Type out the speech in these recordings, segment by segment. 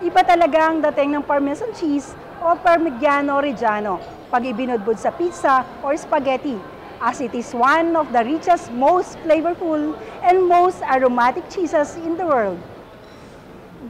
Iba talaga ang dating ng Parmesan cheese o Parmigiano Reggiano pag ibinudbud sa pizza or spaghetti as it is one of the richest, most flavorful, and most aromatic cheeses in the world.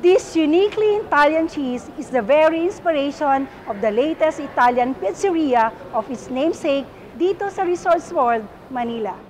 This uniquely Italian cheese is the very inspiration of the latest Italian pizzeria of its namesake dito sa Resorts World, Manila.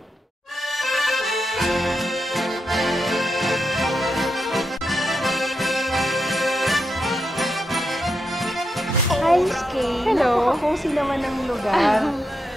Hi, Kay. Hello. Napaka-cozy naman ng lugar.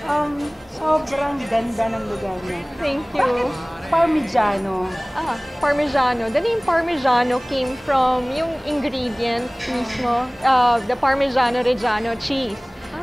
Um, sobrang ganda ng lugar niya. Thank you. Parmigiano. Ah, Parmigiano. The name Parmigiano came from yung ingredient mismo, uh, the Parmigiano Reggiano cheese.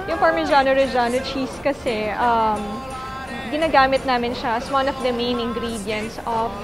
Yung Parmigiano Reggiano cheese kasi, um, ginagamit namin siya as one of the main ingredients of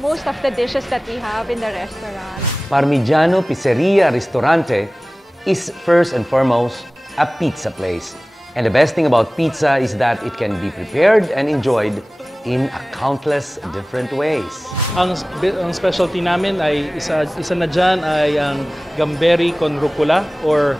most of the dishes that we have in the restaurant. Parmigiano Pizzeria Ristorante is first and foremost a pizza place. And the best thing about pizza is that it can be prepared and enjoyed in a countless different ways. Ang, spe- ang specialty namin ay isa, isa na dyan ay ang gamberi con rucola or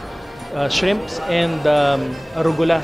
uh, shrimps and um, arugula.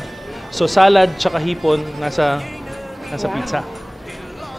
So salad tsaka hipon nasa nasa Wow. pizza.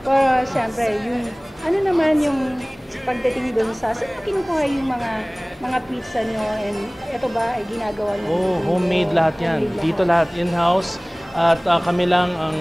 Pero siyempre, yung ano naman yung pagdating doon sa saan mo kinukuha yung mga mga pizza nyo and ito ba ay ginagawa nyo? Oh, dito? homemade lahat 'yan. Homemade Dito lahat in-house at uh, kami lang ang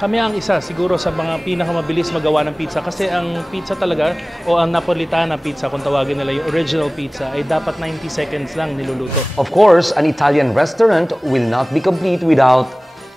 kami ang isa siguro sa mga pinakamabilis magawa ng pizza kasi ang pizza talaga o ang Napolitana pizza kung tawagin nila yung original pizza ay dapat 90 seconds lang niluluto. Of course, an Italian restaurant will not be complete without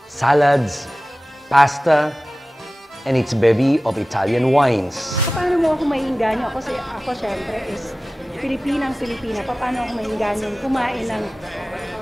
salads, pasta, and its bevy of Italian wines. Paano mo ako maiinganyo? Ako, si- ako syempre is Pilipinang Pilipina. Paano ako maiinganyo kumain ng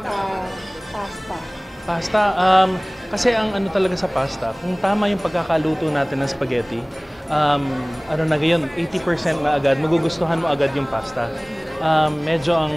ah, pasta? Pasta, um, kasi ang ano talaga sa pasta, kung tama yung pagkakaluto natin ng spaghetti, um, ano na ngayon, 80% na agad, magugustuhan mo agad yung pasta. Um, medyo ang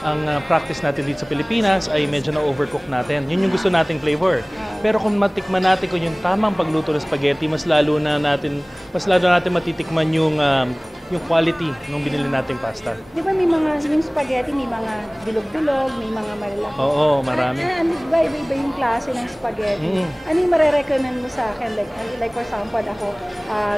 ang uh, practice natin dito sa Pilipinas ay medyo na-overcook natin. Yun yung gusto nating flavor. Pero kung matikman natin kung yung tamang pagluto ng spaghetti, mas lalo na natin mas lalo natin matitikman yung um, yung quality ng binili nating pasta. Di ba may mga, yung spaghetti may mga bilog-bilog, may mga malalaki? Oo, marami. Ah, ano ba, iba-iba yung klase ng spaghetti. Mm. Ano yung marerecommend mo sa akin? Like, like for example, ako, ah,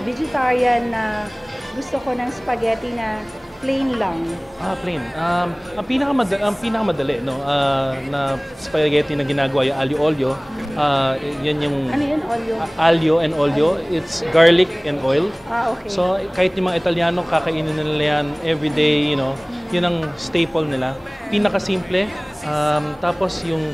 vegetarian na gusto ko ng spaghetti na plain lang. Ah, plain. Um, ang pinakamadali, ang pinakamadali no, ah, na spaghetti na ginagawa yung alio olio, ah, yan yung Ano yun? Olio? a- alio and olio. It's garlic and oil. Ah, okay. So, kahit yung mga Italiano, kakainin nila yan everyday, you know, yun ang staple nila. Pinakasimple. Um, tapos yung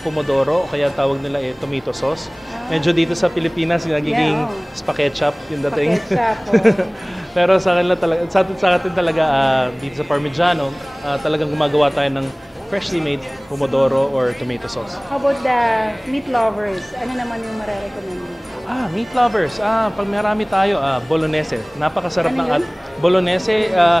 pomodoro, o kaya tawag nila eh, tomato sauce. Medyo dito sa Pilipinas, nagiging Yeah, oh. spaketchup yung dating. Oh. Pero sa kanila talaga, sa atin, sa atin talaga ah, dito sa Parmigiano, ah, talagang gumagawa tayo ng freshly made pomodoro or tomato sauce. How about the meat lovers? Ano naman yung marerecommend mo? Ah, meat lovers. Ah, pag marami tayo, ah, bolognese. Napakasarap Ano ng yun? at bolognese. ah,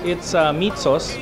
it's ah, meat sauce.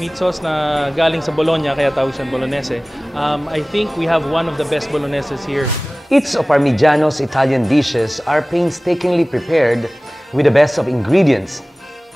Meat sauce na galing sa Bologna, kaya tawag siyang bolognese. Um, I think we have one of the best bologneses here. Each of Parmigiano's Italian dishes are painstakingly prepared with the best of ingredients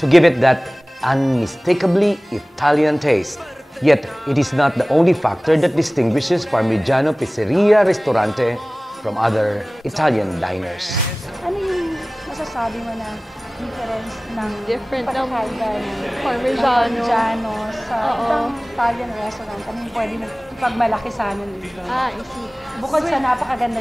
to give it that unmistakably Italian taste. Yet, it is not the only factor that distinguishes Parmigiano Pizzeria Ristorante from other Italian diners. Ano yung masasabi mo na difference ng Different ng Parmigiano. Parmigiano sa Oo. ibang Italian restaurant? Yung pwede mo ipagmalaki sa amin dito? Ah, I see. Bukod sa napakaganda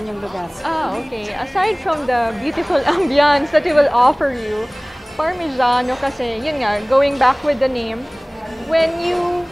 niyong lugar. Ah, okay. Aside from the beautiful ambience that it will offer you, Parmigiano kasi, yun nga, going back with the name, when you,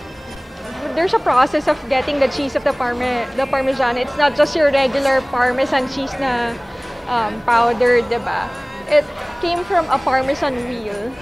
there's a process of getting the cheese of the, parme, the Parmigiano. It's not just your regular Parmesan cheese na um, powder, di ba? It came from a Parmesan wheel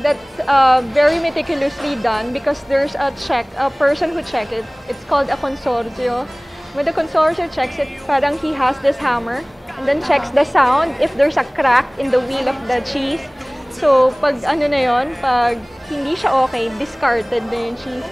that's uh, very meticulously done because there's a check, a person who check it. It's called a consortio. When the consortio checks it, parang he has this hammer and then checks the sound if there's a crack in the wheel of the cheese. So, pag ano na yon, pag hindi siya okay, discarded na yung cheese.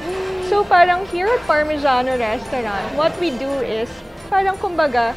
So, parang here at Parmigiano Restaurant, what we do is, parang kumbaga,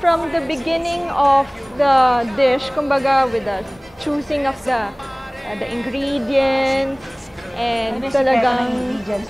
from the beginning of the dish, kumbaga with the choosing of the uh, the ingredients and Grabe, sikreto talagang ng ingredients.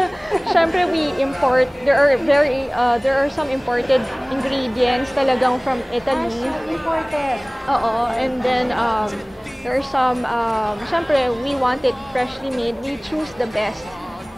Syempre we import there are very uh, there are some imported ingredients talagang from Italy. Hashtag imported. Oo, and then um, there are some, um, syempre, we want it freshly made. We choose the best.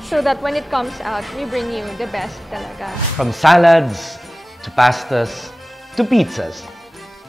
So that when it comes out, we bring you the best talaga. From salads to pastas to pizzas,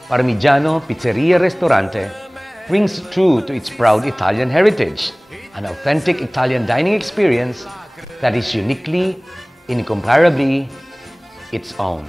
Parmigiano Pizzeria Restaurante rings true to its proud Italian heritage, an authentic Italian dining experience that is uniquely, incomparably its own.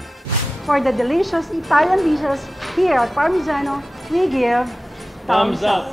For the delicious Italian dishes here at Parmigiano, we give Thumbs up!